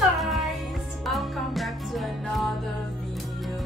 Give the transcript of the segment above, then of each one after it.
guys. Welcome back to another video.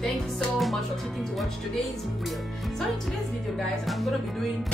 Thank you so much for clicking to watch today's video. So in today's video guys i'm gonna be doing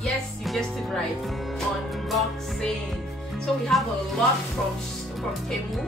yes you guessed it right unboxing. So we have a lot from from Temu.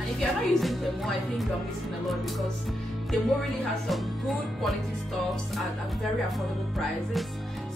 And if you're not using Temu I think you're missing a lot because Temu really has some good quality stuffs at, at very affordable prices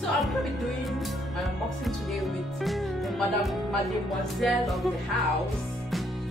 so I'm going to be doing my unboxing today with Madame Mademoiselle of the house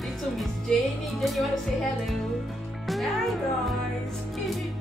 little Miss Janie. Janie you want to say hello? Hi guys.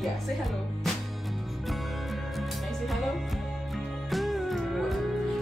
Yeah say hello. Can you say hello?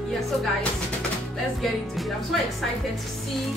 Yeah so guys let's get into it. I'm so excited to see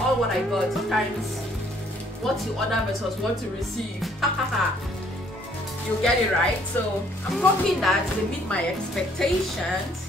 all what i got. Sometimes what you order versus what you receive you get it right so i'm hoping that they meet my expectations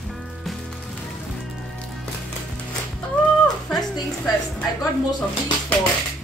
oh first things first i got most of these for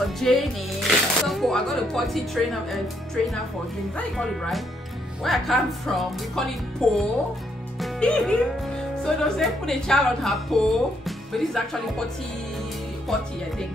for Janie. So cool. I got a potty trainer uh, trainer for Janie. Is that you call it right? Where I come from, we call it po. so they'll say put a child on her paw, but this is actually potty potty, I think.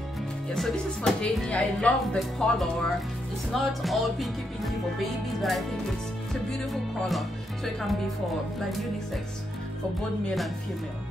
Yeah, so this is for Janie. I love the color. It's not all pinky pinky for babies, but I think it's, it's a beautiful color. So it can be for like unisex, for both male and female.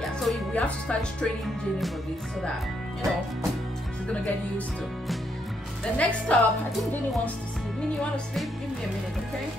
Yeah, so we have to start training Janie for this so that, you know, she's gonna get used to. The next up, I think Janie wants to sleep. Minnie, you want to sleep? Give me a minute, okay?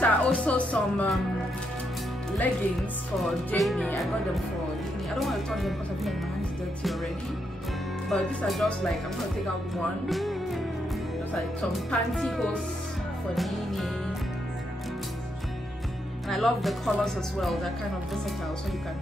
These are also some um, leggings for Jamie. I got them for Nini. I don't want to turn them because I feel like my hands dirty already. But these are just like, I'm going to take out one. Just like some pantyhose for Nini. And I love the colors as well. They're kind of versatile so you can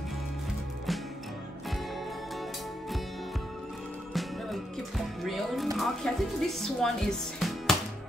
keep real. Okay, I think this one is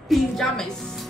pajamas.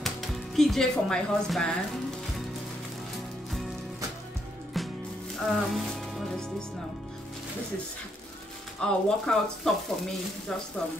PJ for my husband. Um, what is this now? This is a workout top for me. Just um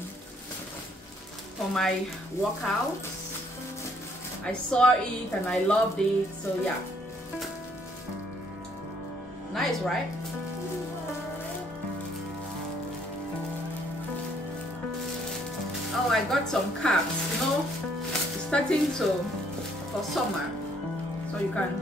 for my workouts. I saw it and I loved it. So yeah. Nice, right? Oh, I got some caps. You know, starting to for summer. So you can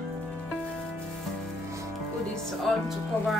put this on to cover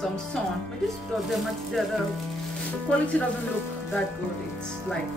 some sun. But this the the, the, the quality doesn't look that good. It's like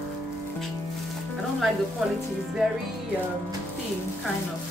I don't like the quality. It's very um, thin kind of.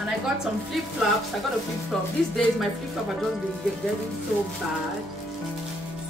And I got some flip-flops. I got a flip-flop. These days my flip-flop are just been getting so bad.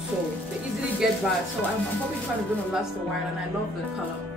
So they easily get bad. So I'm, I'm going to last a while and I love the color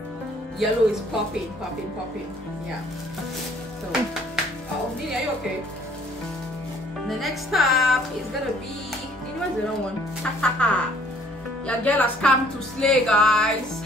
yellow is popping, popping, popping. Yeah. So, oh, Nini, are you okay? The next stop is gonna be. Nini, what's the other one? Your girl has come to slay, guys.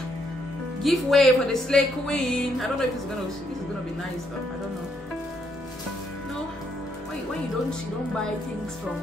Give way for the slay queen. I don't know if it's gonna. This is gonna be nice though. I don't know. No, when you, when you don't, you don't buy things from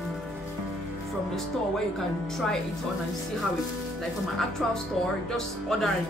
from the store where you can try it on and see how it like from an actual store. Just ordering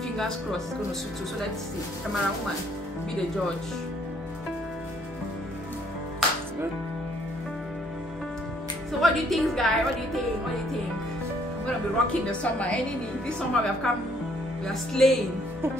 fingers crossed it's gonna suit you. So let's see. Camera woman be the judge. So what do you think guys what do you think? What do you think? I'm gonna be rocking the summer. Any this summer we have come we are slaying.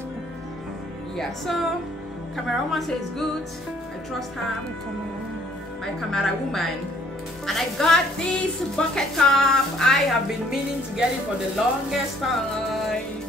Yeah so camera woman says good. I trust her. My camera woman. And I got this bucket top. I have been meaning to get it for the longest time.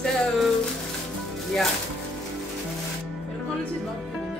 So, yeah. The quality is not giving.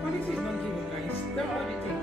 Quality is not giving, guys. What do you think?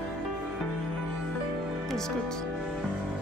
It's good.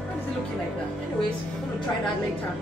Why is it looking like that? Anyways, I'm going to try that later.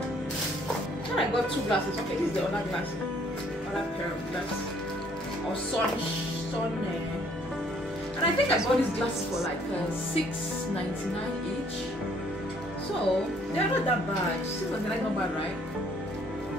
Then I got two glasses. Okay, this is the other glass. Other pair of glasses. Or sun, sun. Uh, and I think I bought these glasses for like uh, six ninety nine each. So they're not that bad. Six ninety nine not bad, right?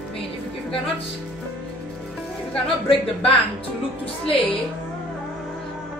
I mean, if, if you cannot if you cannot break the bank to look to slay,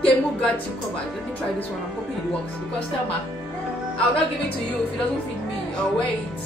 Temu got you covered. Let me try this one. I'm hoping it works because Thelma, I'll not give it to you if it doesn't fit me. Oh wait.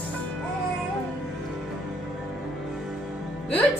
Good?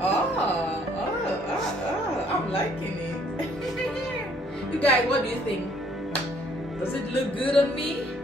Oh, oh, oh, oh, I'm liking it. you guys, what do you think? Does it look good on me?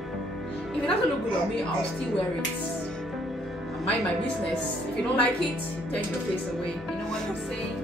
If it doesn't look good on me, I'll still wear it. I mind my business. If you don't like it, turn your face away. You know what I'm saying?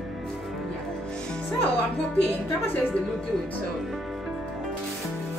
Yeah. So I'm hoping. Kama says they look good. So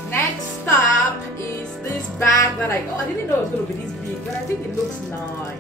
next up is this bag that I oh I didn't know it was gonna be this big, but I think it looks nice.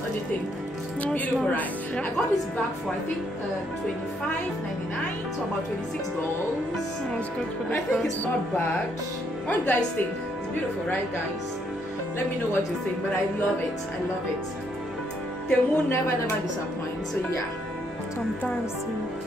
What do you think? Beautiful, nice. right? Yeah. I got this bag for I think uh, 25.99 so about 26 dollars. That's good for And the I think it's not bad. What do you guys think? Beautiful, right, guys? Let me know what you think, but I love it. I love it. Temu never, never disappoint. So yeah. Sometimes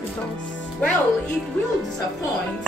it does. Well, it will disappoint.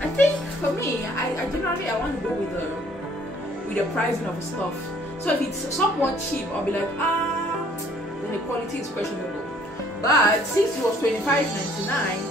I think for me, I, I generally I want to go with the with the pricing of stuff. So if it's somewhat cheap, I'll be like, ah, then the quality is questionable. But since it was twenty five ninety nine,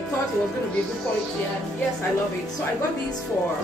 I thought it was going to be a good quality, and yes, I love it. So I got these for.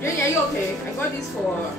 Jenny, are you okay? I got these for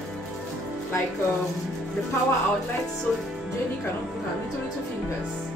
like um, the power outlet, so Jenny cannot put her little little fingers.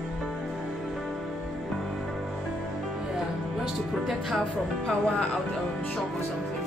Yeah, wants to protect her from power out um, shock or something.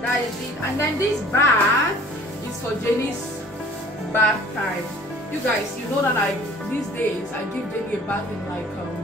That is it. And then this bag is for Jenny's bath time. You guys, you know that I these days I give Jenny a bath in like um,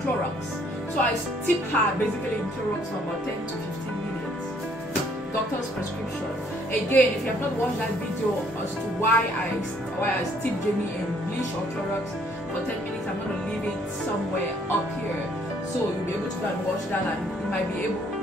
Clorox. So I steep her basically in Clorox for about 10 to 15 minutes. Doctor's prescription. Again, if you have not watched that video as to why I why I steep Jenny in bleach or Clorox for 10 minutes, I'm gonna leave it somewhere up here. So you'll be able to go and watch that and you might be able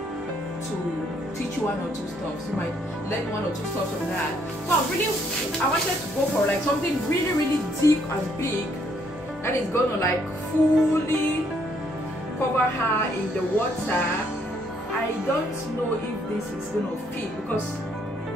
to teach you one or two stuff. So you might learn one or two stuff from that. So I really I wanted to go for like something really, really deep and big that is gonna like fully cover her in the water. I don't know if this is gonna fit because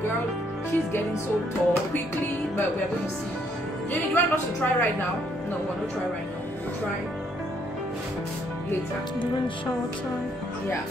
girl, she's getting so tall quickly, but we're going to see. Jenny, do you want us to try right now? No, we're not try right now. We'll try later. During shower time. Yeah.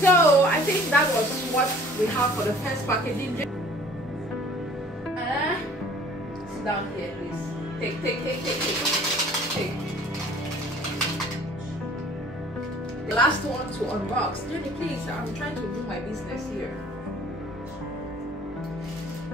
So I think that was what we have for the first packaging. Uh, sit down here, please. Take, take, take, take, take, take. The last one to unbox. Jenny, please. I'm trying to do my business here.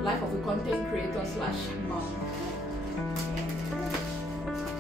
Life of a content creator slash mom.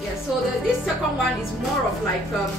Yeah. So the, this second one is more of like um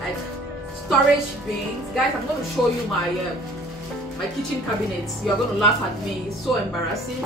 like storage bins. Guys i'm going to show you my uh, my kitchen cabinets. You're going to laugh at me. It's so embarrassing.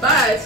But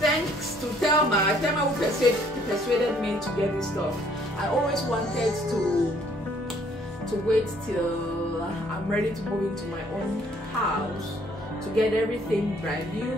thanks to Thelma Thelma who persuaded, persuaded me to get this stuff i always wanted to to wait till i'm ready to move into my own house to get everything brand new.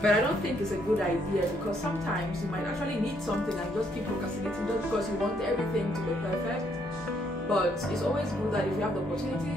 But I don't think it's a good idea because sometimes you might actually need something and just keep procrastinating just because you want everything to be perfect. But it's always good that if you have the opportunity,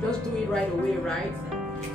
just do it right away, right?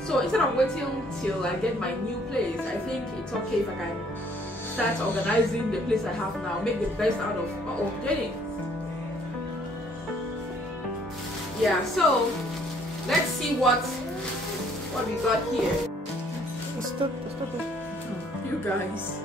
So instead of waiting till I get my new place, I think it's okay if I can start organizing the place I have now, make the best out of oh Jenny. Yeah, so let's see what what we got here. Stop, stop it. Hmm, you guys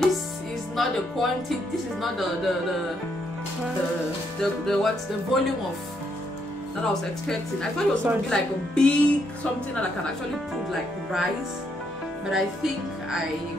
this is not the quantity this is not the the the the, the, the what's the volume of that I was expecting. I thought it was going to be like a big something that I can actually put like rice, but I think I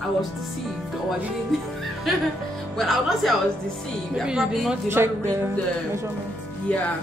I was deceived or I didn't. well, I will not say I was deceived. I Maybe you did not did check not the the measurement. yeah.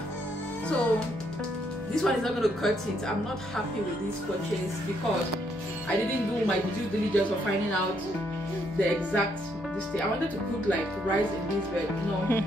So this one is not going to cut it. I'm not happy with this purchase because I didn't do my due diligence of finding out the exact this thing. I wanted to put like rice in this, but no.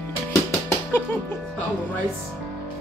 Our rice,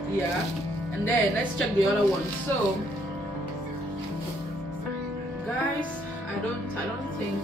yeah. And then let's check the other one. So, guys, I don't, I don't think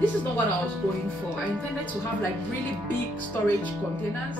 this is not what I was going for. I intended to have like really big storage containers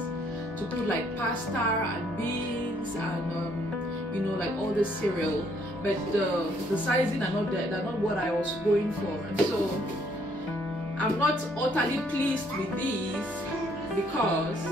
to put like pasta and beans and um, you know like all the cereal. But the the sizing are not that, they're not what I was going for, and so I'm not utterly pleased with these because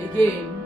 again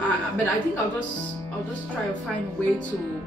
I, but I think I'll just I'll just try to find a way to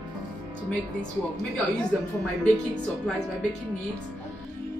to make this work. Maybe I'll use them for my baking supplies my baking needs.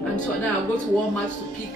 And so now I'll go to Walmart to pick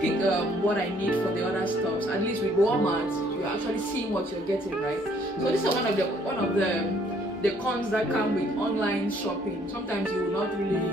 pick um, what I need for the other stuffs. At least with Walmart you're actually seeing what you're getting right? So this is one of the one of the the cons that come with online shopping. Sometimes you will not really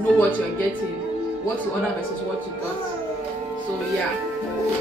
know what you're getting what you order versus what you got. So yeah.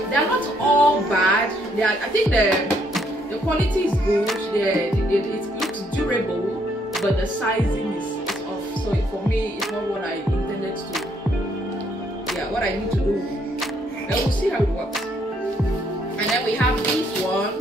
They are not all bad. They are, i think the the quality is good. The, the, it looks durable but the sizing is, is off. So for me it's not what i intended to yeah what i need to do. And we'll see how it works. And then we have this one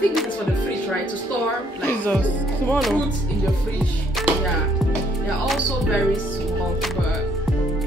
think this is for the fridge right to store like Jesus. Small. oh. in your fridge yeah they're also very small but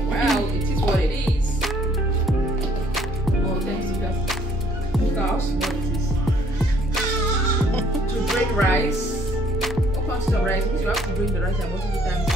well it is what it is oh thanks you guys look how small it is to bring rice what comes to rice you have to bring the rice multiple times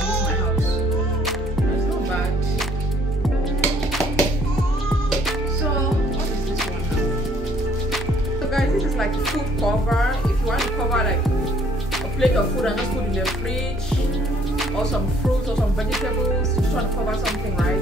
plate of food and just put in the fridge or some fruits or some vegetables. Just trying to cover something right?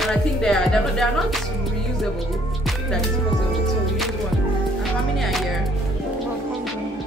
And i think they are they're not, they are not reusable. I think they're disposable so we use one and how many are here? 100.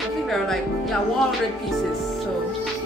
i think there are like yeah 100 pieces. So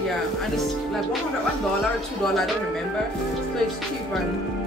yeah. And it's like 100 one dollar two dollar i don't remember. So it's cheap and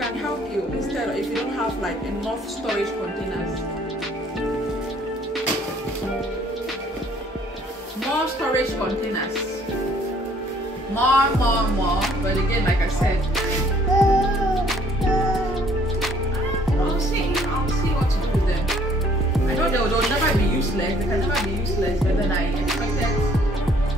can help you instead if you don't have like enough storage containers more storage containers. More more more. But again like i said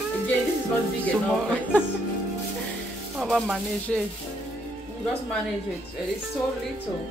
again this is not big Small. enough How about manage it? we just manage it eh, it's so little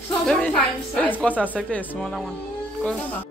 so Maybe, sometimes maybe I it's because I selected a smaller one. Because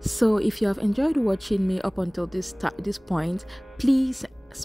So, if you have enjoyed watching me up until this ta- this point, please,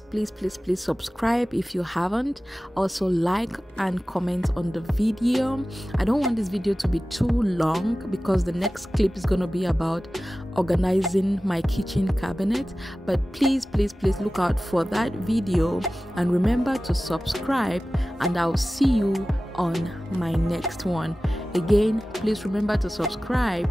please, please, please subscribe if you haven't. Also, like and comment on the video. I don't want this video to be too long because the next clip is gonna be about organizing my kitchen cabinet. But please, please, please look out for that video and remember to subscribe. And I'll see you on my next one. Again, please remember to subscribe.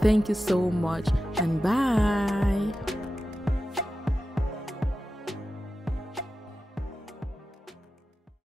Thank you so much and bye.